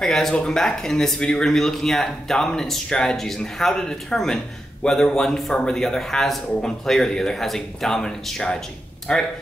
Alright guys, welcome back. In this video we're going to be looking at dominant strategies and how to determine whether one firm or the other has, or one player or the other has a dominant strategy. Alright,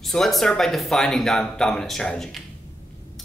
so let's start by defining dom dominant strategy.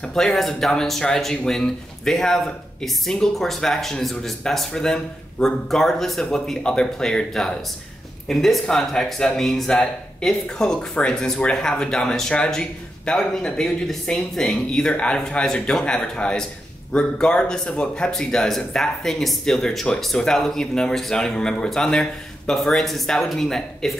A player has a dominant strategy when they have a single course of action is what is best for them regardless of what the other player does. In this context, that means that if Coke, for instance, were to have a dominant strategy, that would mean that they would do the same thing, either advertise or don't advertise, regardless of what Pepsi does, that thing is still their choice. So without looking at the numbers, because I don't even remember what's on there, but for instance, that would mean that if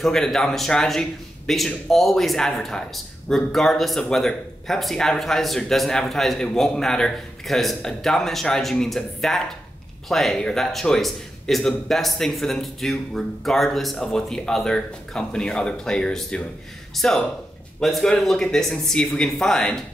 Coke had a dominant strategy, they should always advertise, regardless of whether Pepsi advertises or doesn't advertise, it won't matter because a dominant strategy means that that play or that choice is the best thing for them to do regardless of what the other company or other player is doing. So let's go ahead and look at this and see if we can find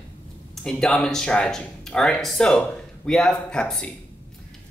a dominant strategy. All right, so we have Pepsi.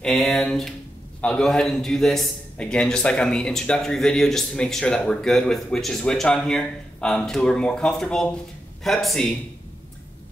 And I'll go ahead and do this again, just like on the introductory video, just to make sure that we're good with which is which on here, um, until we're more comfortable. Pepsi,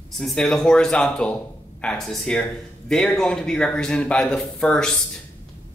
since they're the horizontal axis here, they're going to be represented by the first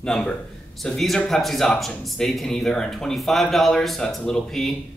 number. So these are Pepsi's options. They can either earn $25, so that's a little p,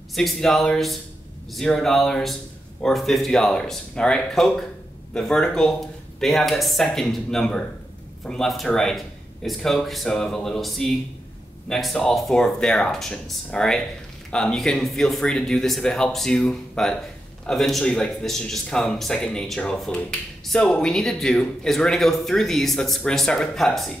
$60, $0, or $50. All right, Coke, the vertical, they have that second number from left to right is Coke, so I have a little C next to all four of their options, all right? Um, you can feel free to do this if it helps you, but eventually like this should just come second nature hopefully. So what we need to do is we're gonna go through these, let's, we're gonna start with Pepsi,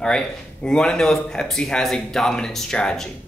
all right? We wanna know if Pepsi has a dominant strategy.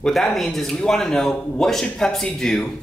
What that means is we wanna know what should Pepsi do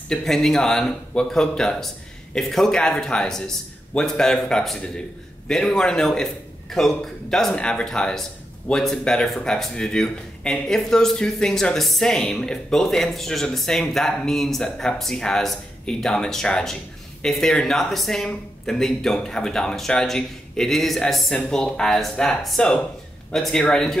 depending on what Coke does. If Coke advertises, what's better for Pepsi to do? Then we wanna know if Coke doesn't advertise, what's better for Pepsi to do? And if those two things are the same, if both answers are the same, that means that Pepsi has a dominant strategy. If they are not the same, then they don't have a dominant strategy. It is as simple as that. So let's get right into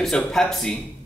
it. So Pepsi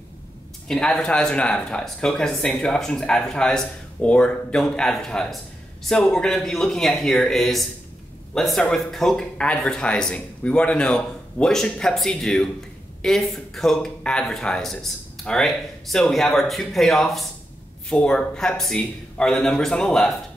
can advertise or not advertise. Coke has the same two options, advertise or don't advertise. So what we're gonna be looking at here is, let's start with Coke advertising. We wanna know what should Pepsi do if Coke advertises. All right, so we have our two payoffs for Pepsi are the numbers on the left.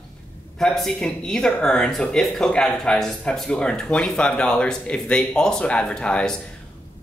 Pepsi can either earn, so if Coke advertises, Pepsi will earn $25 if they also advertise,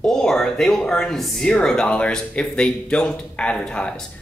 or they will earn $0 if they don't advertise.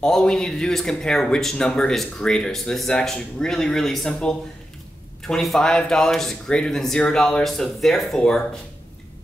All we need to do is compare which number is greater. So this is actually really, really simple. $25 is greater than $0, so therefore,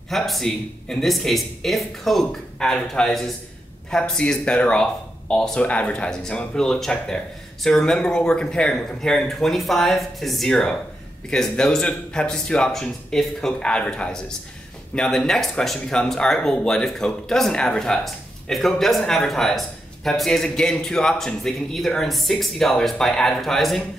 Pepsi, in this case, if Coke advertises, Pepsi is better off also advertising. So I'm gonna put a little check there. So remember what we're comparing. We're comparing 25 to zero because those are Pepsi's two options if Coke advertises. Now the next question becomes, all right, well, what if Coke doesn't advertise? If Coke doesn't advertise, Pepsi has again two options. They can either earn $60 by advertising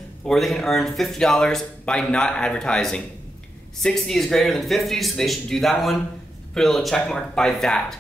or they can earn $50 by not advertising. 60 is greater than 50, so they should do that one. Put a little check mark by that.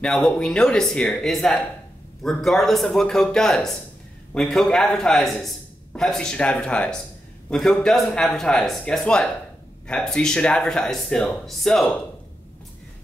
Now what we notice here is that regardless of what Coke does, when Coke advertises, Pepsi should advertise. When Coke doesn't advertise, guess what? Pepsi should advertise still. So,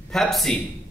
Pepsi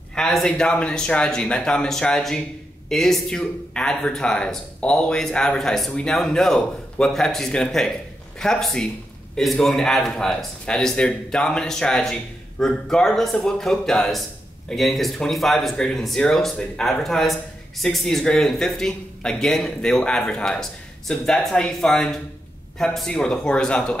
has a dominant strategy, and that dominant strategy is to advertise. Always advertise. So we now know what Pepsi's gonna pick. Pepsi is going to advertise. That is their dominant strategy, regardless of what Coke does. Again, because 25 is greater than zero, so they advertise. 60 is greater than 50, again, they will advertise. So that's how you find Pepsi or the horizontal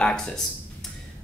axis.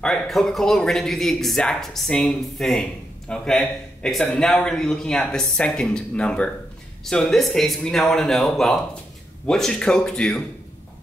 All right, Coca-Cola, we're gonna do the exact same thing, okay? Except now we're gonna be looking at the second number. So in this case, we now wanna know, well, what should Coke do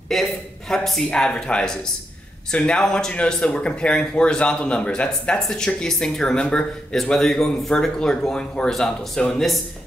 if Pepsi advertises? So now I want you to notice that we're comparing horizontal numbers. That's, that's the trickiest thing to remember is whether you're going vertical or going horizontal. So in this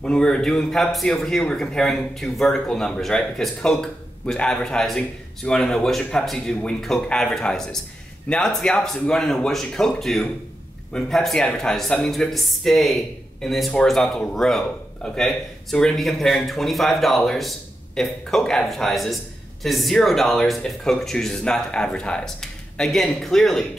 when we were doing Pepsi over here, we were comparing to vertical numbers, right? Because Coke was advertising, so we want to know what should Pepsi do when Coke advertises. Now it's the opposite. We want to know what should Coke do when Pepsi advertises. That means we have to stay in this horizontal row, okay? So we're going to be comparing $25 if Coke advertises to $0 if Coke chooses not to advertise. Again, clearly,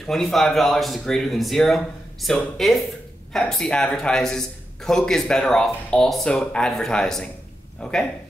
$25 is greater than zero. So if Pepsi advertises, Coke is better off also advertising. Okay?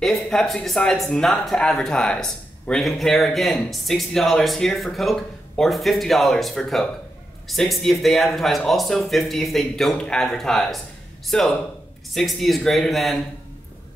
If Pepsi decides not to advertise, we're going to compare again $60 here for Coke or $50 for Coke. 60 if they advertise also, 50 if they don't advertise. So 60 is greater than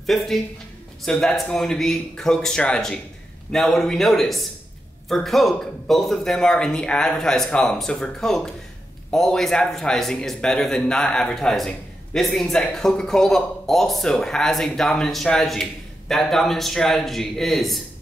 50, so that's going to be Coke strategy. Now what do we notice? For Coke, both of them are in the advertise column. So for Coke, always advertising is better than not advertising. This means that Coca-Cola also has a dominant strategy. That dominant strategy is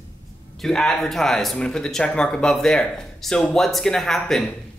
to advertise. I'm gonna put the check mark above there. So what's gonna happen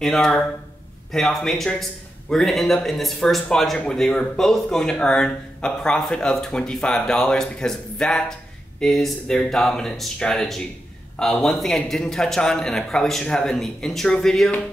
in our payoff matrix? We're gonna end up in this first quadrant where they were both going to earn a profit of $25 because that is their dominant strategy. Uh, one thing I didn't touch on, and I probably should have in the intro video,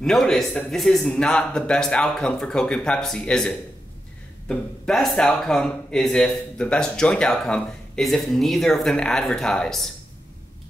notice that this is not the best outcome for Coke and Pepsi, is it? The best outcome is if, the best joint outcome is if neither of them advertise.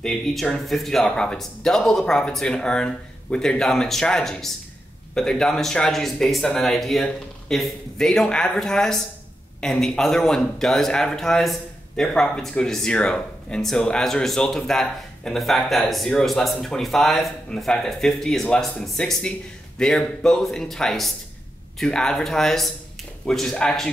They each earn $50 profits, double the profits they're gonna earn with their dominant strategies. But their dominant strategy is based on that idea if they don't advertise and the other one does advertise, their profits go to zero. And so as a result of that, and the fact that zero is less than 25, and the fact that 50 is less than 60, they are both enticed to advertise, which is actually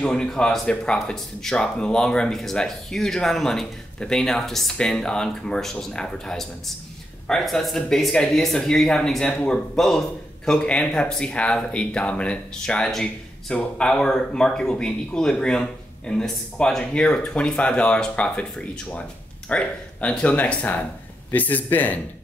going to cause their profits to drop in the long run because of that huge amount of money that they now have to spend on commercials and advertisements. All right, so that's the basic idea. So here you have an example where both Coke and Pepsi have a dominant strategy. So our market will be in equilibrium in this quadrant here with $25 profit for each one. All right, until next time, this has been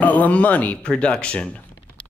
a LaMoney production.